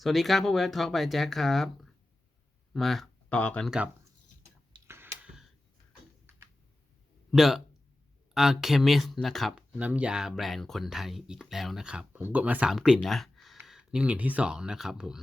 สวัสดีครับพวกเวททอล์กไปแจ็คครับ มาต่อกันกับ The Alchemist นะครับ น้ำยาแบรนด์คนไทยอีกแล้วนะครับ ผมกดมาสามกลิ่นนะ นี่กลิ่นที่สองนะครับผม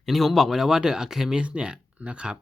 อย่างที่ผมบอกไว้แล้วว่า The Alchemist เนี่ยนะครับ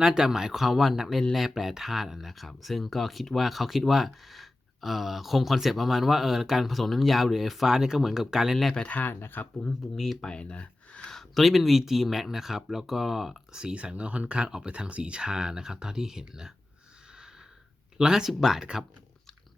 น่าจะหมายความว่านักเล่นแร่แปรธาตุนะครับ ซึ่งก็คิดว่าเขาคิดว่า คงคอนเซปต์ประมาณว่าเออการผสมน้ำยาหรือไฟฟ้าเนี่ยก็เหมือนกับการเล่นแร่แปรธาตุนะครับปรุงปรุงนี่ไปนะ ตัวนี้เป็น VG Max นะครับ แล้วก็สีสันก็ค่อนข้างออกไปทางสีชานะครับเท่าที่เห็นนะร้อยห้าสิบบาทครับ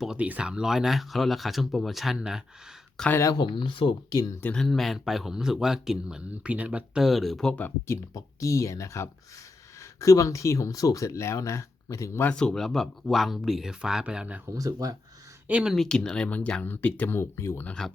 ปกติสามร้อยนะเขาลดราคาช่วงโปรโมชั่นนะคราวที่แล้วผมสูบกลิ่นเจนทันแมนไปผมรู้สึกว่ากลิ่นเหมือนพีนัทบัตเตอร์หรือพวกแบบกลิ่นป๊อกกี้นะครับ คือบางทีผมสูบเสร็จแล้วนะหมายถึงว่าสูบแล้วแบบวางบุหรี่ไฟฟ้าไปแล้วนะ ผมรู้สึกว่า เอ๊ะมันมีกลิ่นอะไรบางอย่างมันติดจมูกอยู่นะครับ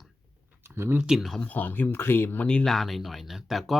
เหมือนเป็นกลิ่นหอมๆครีมครีมวานิลาหน่อยๆนะแต่ก็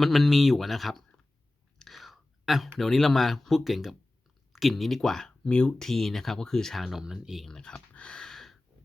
มันมันมีอยู่นะครับอะเดี๋ยวนี้เรามาพูดเกี่ยวกับกลิ่นนี้ดีกว่ามิลทีนะครับ ก็คือชานมนั่นเองนะครับ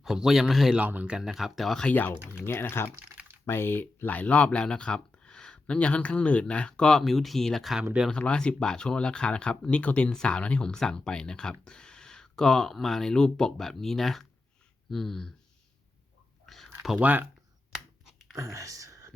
ผมก็ยังไม่เคยลองเหมือนกันนะครับ แต่ว่าเขย่าอย่างเงี้ยนะครับ ไปหลายรอบแล้วนะครับน้ำยาค่อนข้างหนืดนะ ก็มิลทีราคาเหมือนเดิมนครับร้อยสิบาทช่วงลดราคานะครับนิโคตินสาวนะที่ผมสั่งไปนะครับ ก็มาในรูปปกแบบนี้นะ อืมผมว่าอ่า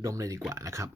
ดมเลยดีกว่านะครับ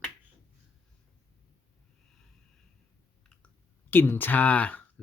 กลิ่นชา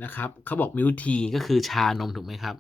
นะครับเขาบอกมิลทีก็คือชานมถูกไหมครับ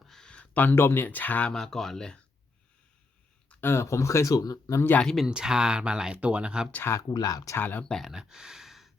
ตอนดมเนี่ยชามาก่อนเลย เออ ผมเคยสูบน้ำยาที่เป็นชามาหลายตัวนะครับ ชากุหลาบชาแล้วแต่นะ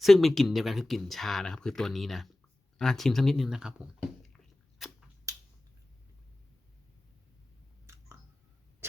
ซึ่งเป็นกลิ่นเดียวกันคือกลิ่นชานะครับ คือตัวนี้นะอะชิมสักนิดนึงนะครับผม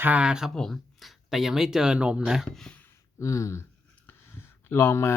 ชาครับผม แต่ยังไม่เจอนมนะ อืม ลองมา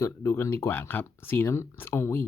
จดดูกันดีกว่าครับ สีน้ำโอ้ย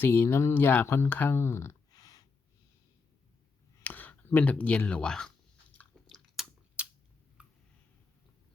สีน้ำยาค่อนข้าง เป็นแบบเย็นเหรอวะ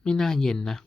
ไม่น่าเย็นนะ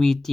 VG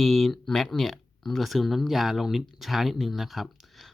Max เนี่ย มันจะซึมน้ำยาลงนิดช้านิดนึงนะครับ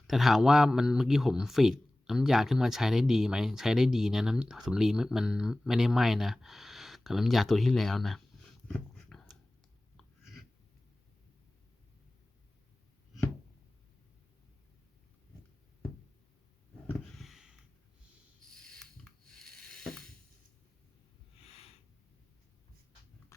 แต่ถามว่ามันเมื่อกี้ผมฟีด น้ำยาขึ้นมาใช้ได้ดีไหมใช้ได้ดีนะน้ำสำลีมันไม่ได้ไหม้นะกับน้ำยาตัวที่แล้วนะ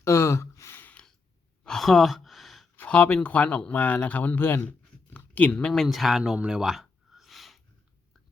เออ พอ พอเป็นควันออกมานะครับเพื่อนๆกลิ่นแม่งเป็นชานมเลยว่ะ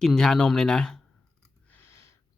กลิ่นชานมเลยนะ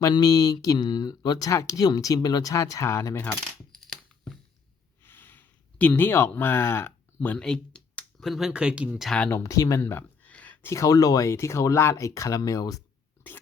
มันมีกลิ่นรสชาติที่ผมชิมเป็นรสชาติชาใช่ไหมครับ กลิ่นที่ออกมาเหมือนไอ้เพื่อนๆเคยกินชานมที่มันแบบ ที่เขาโรยที่เขาราดไอ้คาราเมลที่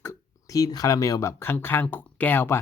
ที่คาราเมลแบบข้างๆแก้วป่ะ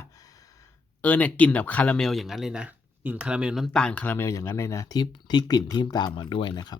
เออเนี่ยกลิ่นแบบคาราเมลอย่างนั้นเลยนะกลิ่นคาราเมลน้ำตาลคาราเมลอย่างนั้นเลยนะที่ที่กลิ่นที่ตามมาด้วยนะครับ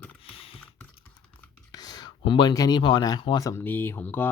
ผมเบิร์นแค่นี้พอนะเพราะว่าสำลีผมก็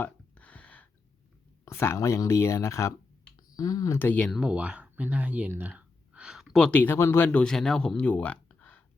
สางมาอย่างดีแล้วนะครับมันจะเย็นเปล่าวะ ไม่น่าเย็นนะปกติถ้าเพื่อนๆดูช anel ผมอยู่อะ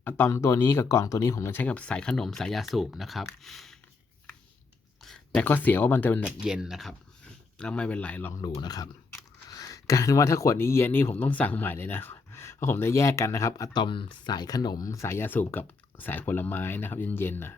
อะตอมตัวนี้กับกล่องตัวนี้ผมจะใช้กับสายขนมสายยาสูบนะครับ แต่ก็เสียว่ามันจะเป็นแบบเย็นนะครับแล้วไม่เป็นไรลองดูนะครับ การว่าถ้าขวดนี้เย็นนี่ผมต้องสั่งใหม่เลยนะเพราะผมได้แยกกันนะครับอะตอมสายขนมสายยาสูบกับสายผลไม้นะครับ เย็นๆนะ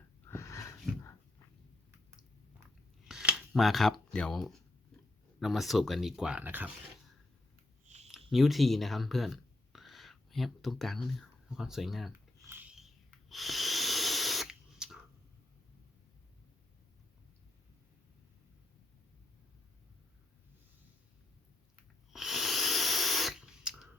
มาครับ เดี๋ยว เรามาสูบกันดีกว่านะครับ นิ้วทีนะครับเพื่อนเนี่ยตรงกลางเนี่ยความสวยงาม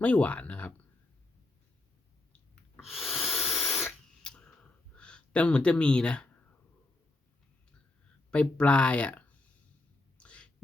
ไม่หวานนะครับ แต่เหมือนจะมีนะ ปปลายอะ่ะ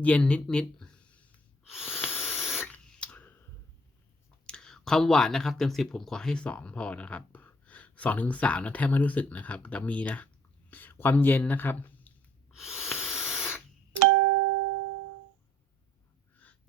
เย็นนิดนิดๆความหวานนะครับ เต็มสิบผมขอให้สองพอนะครับสองถึงสามนะแทบไม่รู้สึกนะครับแต่มีนะ ความเย็นนะครับ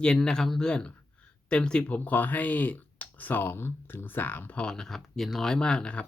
เย็นนะครับเพื่อนเต็มสิบผมขอให้สองถึงสามพอนะครับ เย็นน้อยมากนะครับ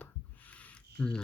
อืม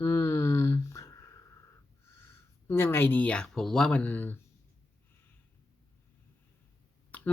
อืม ยังไงดีอะผมว่ามัน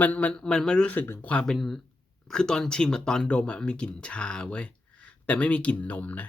มันมันมันไม่รู้สึกถึงความเป็น คือตอนชิมกับตอนดมอะมันมีกลิ่นชาเว้ย แต่ไม่มีกลิ่นนมนะ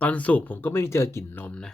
ตอนสูบผมก็ไม่เจอกลิ่นนมนะ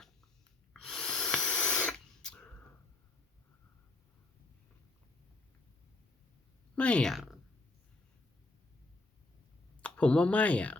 ไม่อะ ผมว่าไม่อะ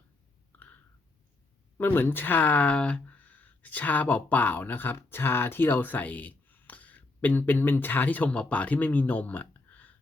มันเหมือนชาชาเปล่าๆนะครับ ชาที่เราใส่ เป็นเป็นเป็นชาที่ชงเปล่าๆที่ไม่มีนมอะ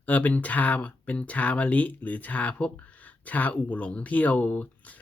เออเป็นชาเป็นชามะลิ หรือชาพวกชาอู่หลงที่เรา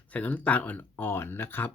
ใส่น้ำตาลอ่อนๆนะครับ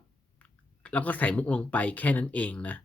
แล้วก็ใส่มุกลงไปแค่นั้นเองนะ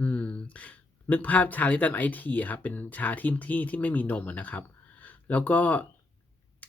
อืม นึกภาพชาลิตันไอทีครับ เป็นชาที่ที่ที่ไม่มีนมะนะครับ แล้วก็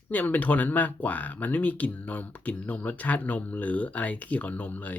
เนี่ยมันเป็นโทนนั้นมากกว่า มันไม่มีกลิ่นนมกลิ่นนมรสชาตินม หรืออะไรที่เกี่ยวกับนมเลย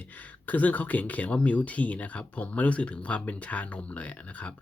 คือซึ่งเขาเขียนเขียนว่ามิลทีนะครับ ผมไม่รู้สึกถึงความเป็นชานมเลยนะครับ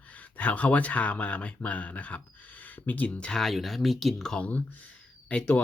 ถามเขาว่าชามาไหมมานะครับ มีกลิ่นชาอยู่นะ มีกลิ่นของไอตัว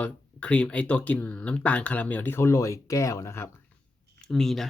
ครีมไอตัวกลิ่นน้ำตาลคาราเมลที่เขาโรยแก้วนะครับ มีนะ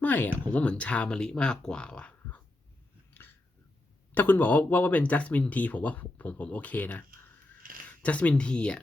ไม่อะผมว่าเหมือนชามะลิมากกว่าว่ะ ถ้าคุณบอกว่าว่าเป็นจัสมินทีผมว่าผมผมผมโอเคนะจัสมินทีอะ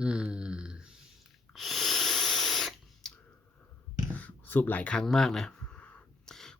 อืมสูบหลายครั้งมากนะ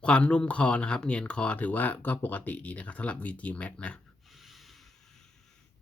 ความนุ่มคอนะครับ เนียนคอถือว่าก็ปกติดีนะครับสำหรับ VG Max นะ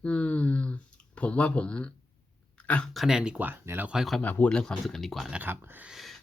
อืม ผมว่าผม อะ คะแนนดีกว่า เดี๋ยวเราค่อยๆมาพูดเรื่องความรู้สึกกันดีกว่านะครับ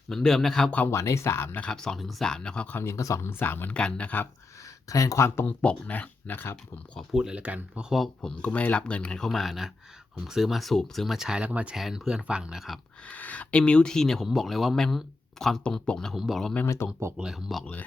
เหมือนเดิมนะครับ ความหวานได้สามนะครับสองถึงสามนะครับ ความเย็นก็สองถึงสามเหมือนกันนะครับคะแนนความตรงปกนะนะครับ ผมขอพูดเลยแล้วกัน เพราะว่าผมก็ไม่รับเงินใครเข้ามานะ ผมซื้อมาสูบซื้อมาใช้แล้วก็มาแชร์ให้เพื่อนฟังนะครับไอ้มิวทีเนี่ยผมบอกเลยว่าแม่งความตรงปกนะ ผมบอกว่าแม่งไม่ตรงปกเลย ผมบอกเลย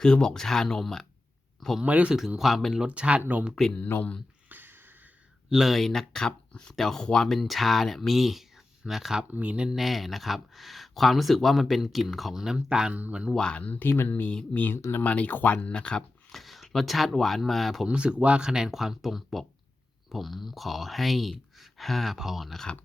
คือบอกชานมอะ ผมไม่รู้สึกถึงความเป็นรสชาตินมกลิ่นนม เลยนะครับ แต่ความเป็นชาเนี่ยมี นะครับ มีแน่ๆนะครับ ความรู้สึกว่ามันเป็นกลิ่นของน้ำตาลหวานๆที่มันมีมีมาในควันนะครับ รสชาติหวานมา ผมรู้สึกว่าคะแนนความตรงปก ผมขอให้ห้าพอนะครับ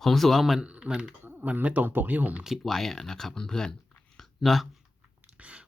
ผมรู้สึกว่ามันมันมันไม่ตรงปกที่ผมคิดไว้อะนะครับเพื่อนๆเนาะ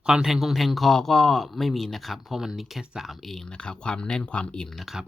ความแทงคงแทงคอก็ไม่มีนะครับ เพราะมันนี่แค่สามเองนะครับ ความแน่นความอิ่มนะครับ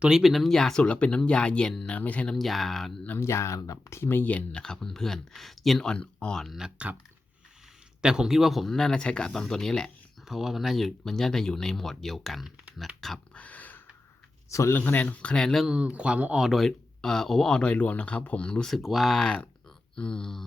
ตัวนี้เป็นน้ำยาสุดแล้วเป็นน้ำยาเย็นนะไม่ใช่น้ำยาน้ำยาแบบที่ไม่เย็นนะครับเพื่อนๆเย็นอ่อนๆนะครับ แต่ผมคิดว่าผมน่าจะใช้กับตอนตัวนี้แหละ เพราะว่ามันน่าอยู่มันน่าจะอยู่ในหมวดเดียวกันนะครับ ส่วนเรื่องคะแนนคะแนนเรื่องความโอโดยเอ่อโอเวอร์อโดยรวมนะครับ ผมรู้สึกว่า อืม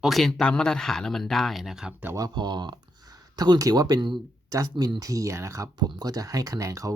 โอเค ตามมาตรฐานแล้วมันได้นะครับ แต่ว่าพอถ้าคุณเขียนว่าเป็นจัสมินเทียนะครับ ผมก็จะให้คะแนนเขา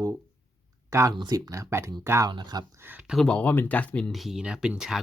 เก้าถึงสิบนะแปดถึงเก้านะครับ ถ้าคุณบอกว่าเป็นจัสมินทีนะ เป็นชา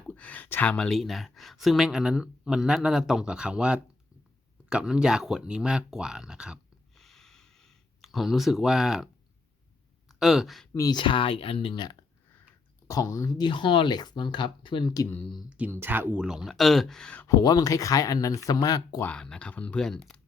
ชามะลินะ ซึ่งแม่งอันนั้นมันน่าจะตรงกับคำว่า กับน้ำยาขวดนี้มากกว่านะครับ ผมรู้สึกว่า เออ มีชาอีกอันหนึ่งอะของยี่ห้อเล็กมั้งครับ ที่มันกลิ่นกลิ่นชาอู่หลงอะเออ ผมว่ามันคล้ายๆ อันนั้นซะมากกว่านะครับเพื่อนๆ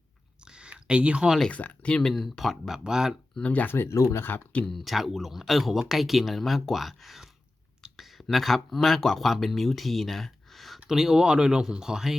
ไอ้ยี่ห้อเล็กอะที่มันเป็นพอร์ตแบบว่าน้ำยาสำเร็จรูปนะครับกลิ่นชาอู่หลง เออผมว่าใกล้เคียงกันมากกว่านะครับ มากกว่าความเป็นมิลทีนะ ตัวนี้โอเวอร์โดยรวมผมขอให้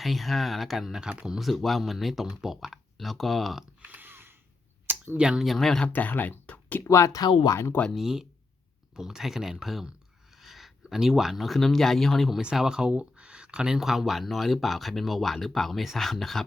ให้ห้าแล้วกันนะครับ ผมรู้สึกว่ามันไม่ตรงปกอะแล้วก็ ยังยังไม่ประทับใจเท่าไหร่ คิดว่าถ้าหวานกว่านี้ ผมให้คะแนนเพิ่ม อันนี้หวานเนาะคือน้ำยายี่ห้อนี้ผมไม่ทราบว่าเขา เขาเน้นความหวานน้อยหรือเปล่าใครเป็นเบาหวานหรือเปล่าก็ไม่ทราบนะครับ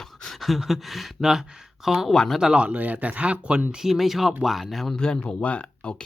เนาะเขาหวานมาตลอดเลยอะแต่ถ้าคนที่ไม่ชอบหวานนะครับเพื่อนๆผมว่าโอเค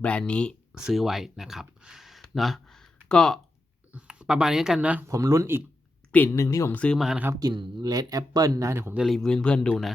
แบรนด์นี้ซื้อไว้นะครับเนาะก็ประมาณนี้กันนะ ผมลุ้นอีกกลิ่นหนึ่งที่ผมซื้อมานะครับกลิ่นเลดแอปเปิลนะเดี๋ยวผมจะรีวิวเพื่อนดูนะ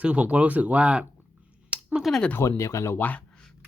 ซึ่งผมก็รู้สึกว่า มันก็น่าจะทนเดียวกันแล้ววะ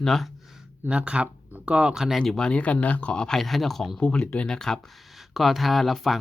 เนาะ นะครับ ก็คะแนนอยู่ประมาณนี้กันนะ ขออภัยท่านเจ้าของผู้ผลิตด้วยนะครับ ก็ถ้ารับฟัง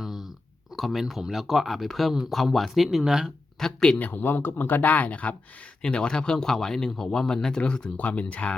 คอมเมนต์ผมแล้วก็อาจไปเพิ่มความหวานนิดนึงนะ ถ้ากลิ่นเนี่ยผมว่ามันก็มันก็ได้นะครับเพียงแต่ว่าถ้าเพิ่มความหวานนิดนึงผมว่ามันน่าจะรู้สึกถึงความเป็นชา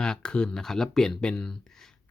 มากขึ้นนะครับ แล้วเปลี่ยนเป็น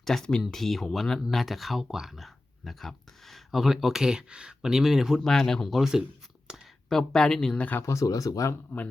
จัสมินทีผมว่าน่าจะเข้ากว่านะนะครับโอเคโอเค วันนี้ไม่มีอะไรพูดมากนะผมก็รู้สึกแป๊บๆนิดนึงนะครับเพราะสูตรแล้วรู้สึกว่ามัน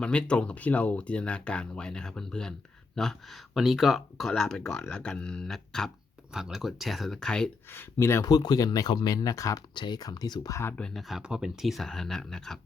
มันไม่ตรงกับที่เราจินตนาการไว้นะครับเพื่อนๆ เนาะวันนี้ก็ขอลาไปก่อนแล้วกันนะครับฝากแล้วกดแชร์สับสไครต์มีอะไรพูดคุยกันในคอมเมนต์นะครับ ใช้คำที่สุภาพด้วยนะครับ เพราะเป็นที่สาธารณะนะครับ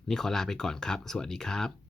วันนี้ขอลาไปก่อนครับ สวัสดีครับ